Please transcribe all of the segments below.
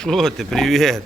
Що ти, привіт?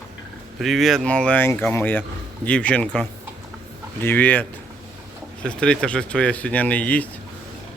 Привіт, маленька моя дівчинка. Привіт. Сестриця щось твоя сьогодні не їсть.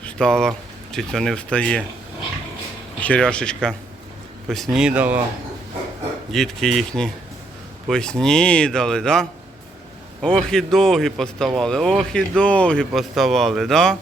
Встала, чи це не встає. Черяшечка поснідала. Дітки їхні поснідали, да? Ох і довгі поставали, ох і довгі поставали, да?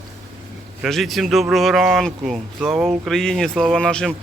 Кажіть всім доброго ранку. Слава Україні, слава нашим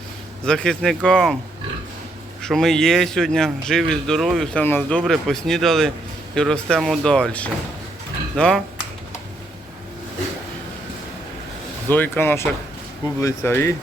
захисникам. Що ми є сьогодні, живі, здорові, все в нас добре, поснідали і ростемо далі. Да? Зойка наша кублиця і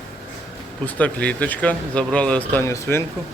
пуста кліточка. Забрали останню свинку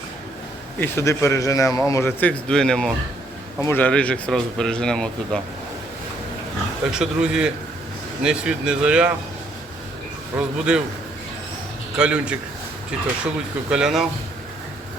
і сюди переженемо. А може цих здвинемо, а може рижик одразу переженемо туди. Так що, друзі, не світ, не зоря. Розбудив калюнчик, чи то шелудьку каляна.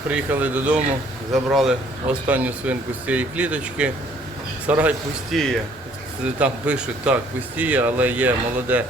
Приїхали додому, забрали останню свинку з цієї кліточки. Сарай пустіє. Там пишуть, так, пустіє, але є молоде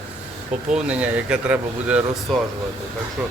поповнення, яке треба буде розсаджувати. Так що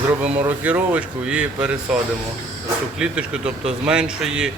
зробимо рокіровочку і пересадимо цю кліточку, тобто з меншої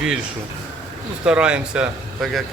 більшу. Ну, стараємося, так як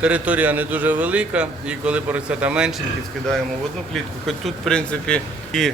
територія не дуже велика, і коли поросята меншенькі, скидаємо в одну клітку. Хоч тут, в принципі, і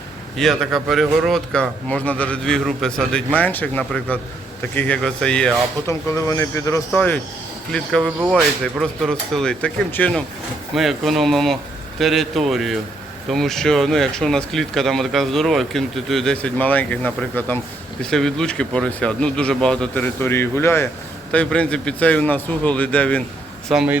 є така перегородка, можна навіть дві групи садити менших, наприклад, таких як оце є. А потім, коли вони підростають, клітка вибивається і просто розстелить. Таким чином ми економимо територію. Тому що ну, якщо у нас клітка там така здорова, вкинути туди 10 маленьких, наприклад, там після відлучки поросят, ну дуже багато території гуляє. Та й в принципі цей у нас угол іде він самий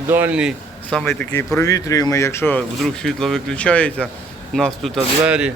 дальній, самий такий провітрюємий. Якщо вдруг світло виключається, у нас тут двері,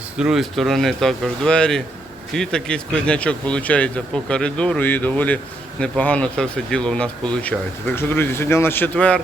з другої сторони також двері. І такий сквознячок виходить по коридору і доволі непогано це все діло у нас виходить. Так що, друзі, сьогодні у нас четвер.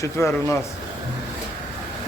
Четвер у нас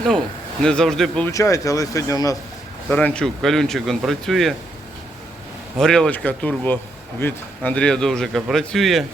Ну, не завжди виходить, але сьогодні у нас таранчук, калюнчик він працює. Горілочка турбо від Андрія Довжика працює.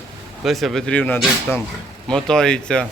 Леся Петрівна десь там мотається,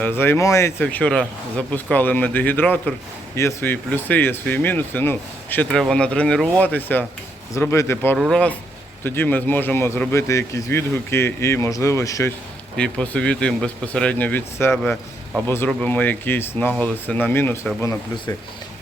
е, займається. Вчора запускали ми дегідратор, є свої плюси, є свої мінуси. Ну, ще треба натренуватися, зробити пару разів. Тоді ми зможемо зробити якісь відгуки і, можливо, щось і посовітуємо безпосередньо від себе, або зробимо якісь наголоси на мінуси або на плюси.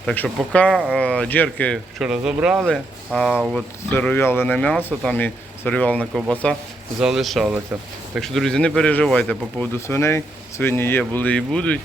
Так що поки е, джерки вчора забрали, а от сиров'ялене м'ясо там і сиров'ялена ковбаса залишалося. Так що, друзі, не переживайте по поводу свиней. Свині є, були і будуть.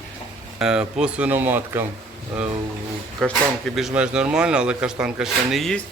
Е, По свиноматкам каштанки більш-менш нормально, але каштанка ще не їсть.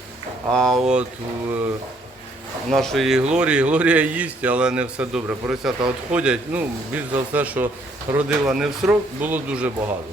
А от в нашої Глорії. Глорія їсть, але не все добре. Поросята відходять. Ну, більш за все, що родила не в срок, було дуже багато.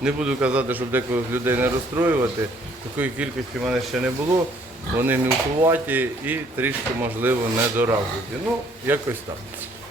Не буду казати, щоб декого людей не розстроювати. Такої кількості в мене ще не було. Вони мілкуваті і трішки, можливо, недоразвиті. Ну, якось так.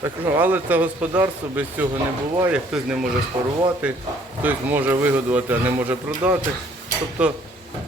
Так що, але це господарство, без цього не буває. Хтось не може спарувати, хтось може вигодувати, а не може продати. Тобто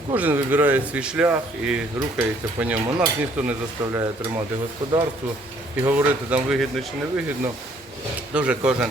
Кожен вибирає свій шлях і рухається по ньому. Нас ніхто не заставляє тримати господарство і говорити там вигідно чи не вигідно. Дуже кожен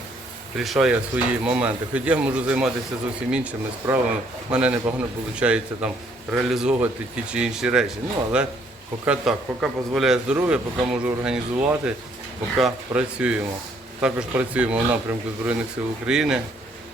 рішає свої моменти. Хоч я можу займатися зовсім іншими справами. У мене непогано виходить там реалізовувати ті чи інші речі. Ну але поки так, поки дозволяє здоров'я, поки можу організувати, поки працюємо. Також працюємо в напрямку Збройних сил України.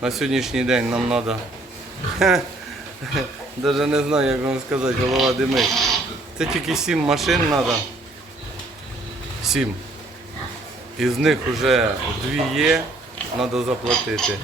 На сьогоднішній день нам треба Даже не знаю, як вам сказати, голова димить. Це тільки сім машин треба. Сім. Із них вже дві є, треба заплатити.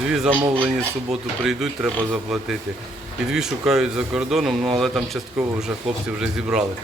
Дві замовлені в суботу прийдуть, треба заплатити. І дві шукають за кордоном, ну але там частково вже хлопці вже зібрали.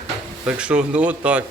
Так що, ну от.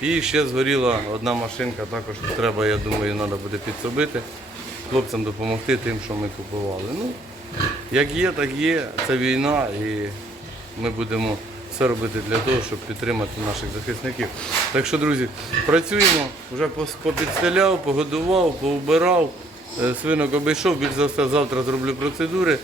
І ще згоріла одна машинка, також треба, я думаю, треба буде підсобити. Хлопцям допомогти тим, що ми купували. Ну, як є, так є. Це війна і ми будемо все робити для того, щоб підтримати наших захисників. Так що, друзі, працюємо, вже попідстеляв, погодував, поубирав, е, свинок обійшов, більш за все завтра зроблю процедури.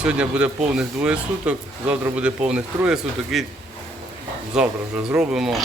Сьогодні буде повних двоє суток, завтра буде повних троє суток і завтра вже зробимо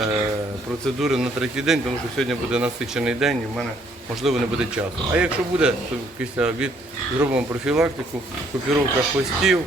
е, процедури на третій день, тому що сьогодні буде насичений день і в мене можливо не буде часу. А якщо буде, то після обід зробимо профілактику, купіровка хвостів,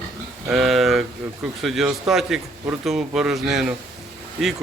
е, коксодіостатік ротову порожнину і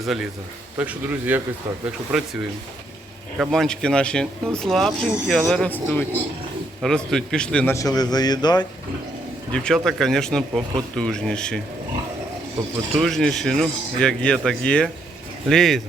залізо. Так що, друзі, якось так. Так що працюємо. Кабанчики наші ну, слабшенькі, але ростуть. Ростуть. Пішли, почали заїдати. Дівчата, звісно, попотужніші. Попотужніші. Ну, як є, так є. Ліза,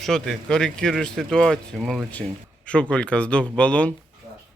що ти, коректуєш ситуацію, молодчинка. Що, Колька, здох балон?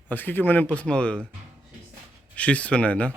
А скільки мене посмалили? Шість свиней, так? Да?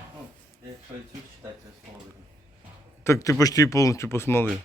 Якщо і цю читати, з половиною. Так ти почти повністю посмалив.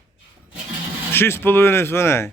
Шість з половиною свиней.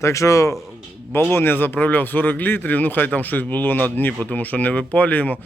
Так що балон я заправляв 40 літрів, ну хай там щось було на дні, тому що не випалюємо.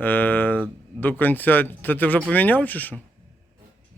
Е, до кінця. Та ти вже поміняв чи що?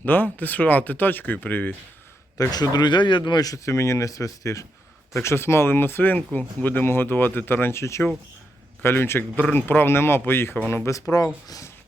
Да? Ти що? А, ти тачкою привіз. Так що, друзі, я думаю, що це мені не свистиш. Так що смалимо свинку, будемо готувати таранчачок. Калюнчик брн, прав нема, поїхав воно без прав.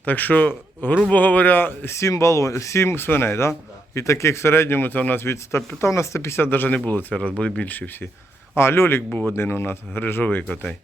Так що, грубо говоря, 7 балон, 7 свиней, да? І таких в середньому це у нас від 100, та у нас 150 навіть не було цей раз, були більші всі. А, льолік був один у нас, грижовий котей.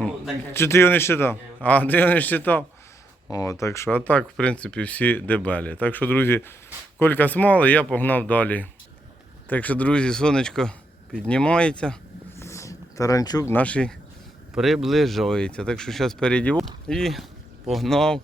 Ну, як Чи ти його не вважав? А, ти його не вважав? О, так що, а так, в принципі, всі дебелі. Так що, друзі, колька смали, я погнав далі. Так що, друзі, сонечко піднімається. Таранчук наш приближається. Так що зараз передів і погнав.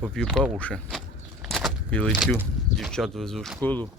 Поп'ю каву ще. І летю дівчат везу в школу.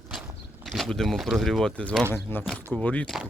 І будемо прогрівати з вами на сковорідку.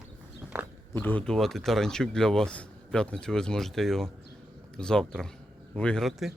Буду готувати таранчук для вас. В п'ятницю ви зможете його завтра виграти.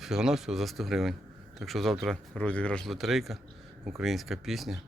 Всього на всього за 100 гривень. Так що завтра розіграш лотерейка, українська пісня.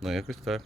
Ну якось так.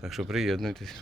Так що приєднуйтесь.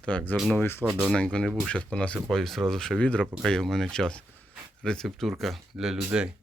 Так, зерновий склад давненько не був. Зараз понасипаю одразу ще відра, поки є в мене час. Рецептурка для людей.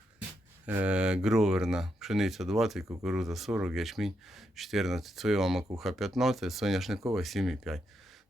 Е, гроверна, пшениця 20, кукурудза 40, ячмінь 14, соєва макуха 15, соняшникова 7,5.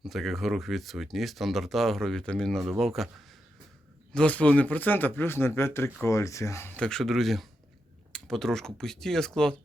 Ну, так як горох відсутній. І стандарт агро, вітамінна добавка 2,5% плюс 0,5 кальція. Так що, друзі, потрошку пустіє склад.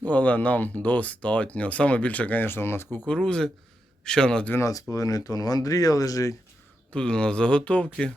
Ну, але нам достатньо. Саме більше, звісно, у нас кукурузи. Ще у нас 12,5 тонн в Андрія лежить. Тут у нас заготовки.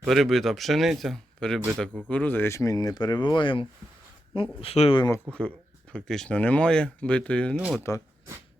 Перебита пшениця, перебита кукуруза, ячмінь не перебиваємо. Ну, соєвої макухи фактично немає битої. Ну отак.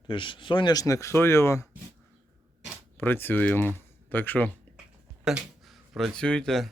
Теж соняшник, соєва. Працюємо. Так що працюйте.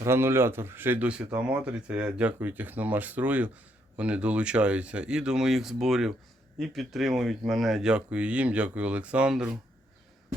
Гранулятор, ще й досі та матриця. Я дякую Техномашстрою. Вони долучаються і до моїх зборів, і підтримують мене. Дякую їм, дякую Олександру.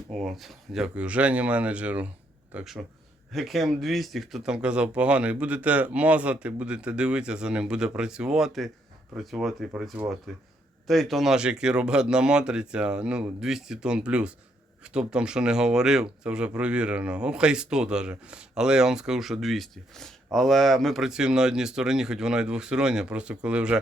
От. Дякую Жені менеджеру. Так що ГКМ 200, хто там казав поганий, будете мазати, будете дивитися за ним, буде працювати, працювати і працювати. Той тонаж, який робить одна матриця, ну 200 тонн плюс. Хто б там що не говорив, це вже провірено. Ну, хай 100 навіть. Але я вам скажу, що 200. Але ми працюємо на одній стороні, хоч вона і двохстороння, просто коли вже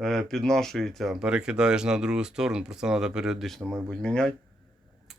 е, піднашується, перекидаєш на другу сторону, просто треба періодично, мабуть, міняти.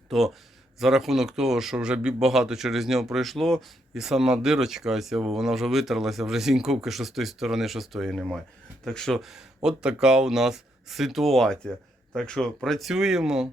То за рахунок того, що вже багато через нього пройшло, і сама дирочка, вона вже витерлася, вже зіньковки, що з тої сторони, що з тої немає. Так що, от така у нас ситуація. Так що працюємо,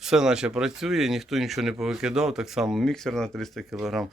все наче працює, ніхто нічого не повикидав, так само міксер на 300 кг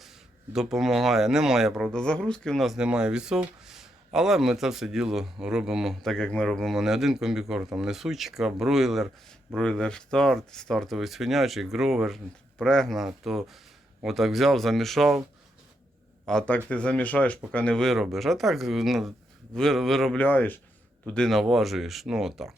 допомагає. Немає, правда, загрузки, в нас немає вісов. Але ми це все діло робимо, так як ми робимо не один комбікор, там несучка, бройлер, бройлер старт, стартовий свинячий, гровер, прегна, то отак взяв, замішав. А так ти замішаєш, поки не виробиш. А так ну, виробляєш, туди наважуєш. Ну отак.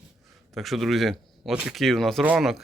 Так що, друзі, отакий у нас ранок.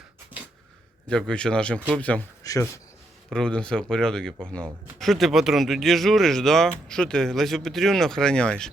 Дякуючи нашим хлопцям. Зараз приведемо все в порядок і погнали. Що ти, патрон, тут дежуриш, да? Що ти, Лесю Петрівну охороняєш?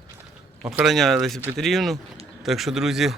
Охороняю Лесю Петрівну. Так що, друзі,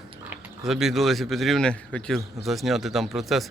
забіг до Лесі Петрівни, хотів засняти там процес.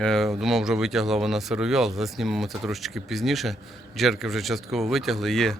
Е, Думав, вже витягла вона сиров'ял, заснімемо це трошечки пізніше. Джерки вже частково витягли, є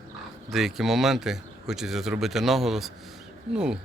деякі моменти, хочеться зробити наголос. Ну,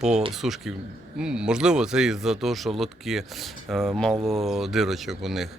по сушки. Ну, можливо, це із-за того, що лотки е, мало дирочок у них.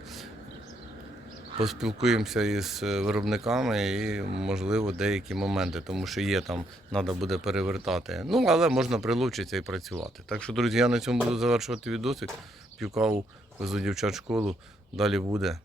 Поспілкуємося із е, виробниками і, можливо, деякі моменти, тому що є там, треба буде перевертати. Ну, але можна прилучитися і працювати. Так що, друзі, я на цьому буду завершувати відосик. П'ю каву, везу дівчат в школу, далі буде.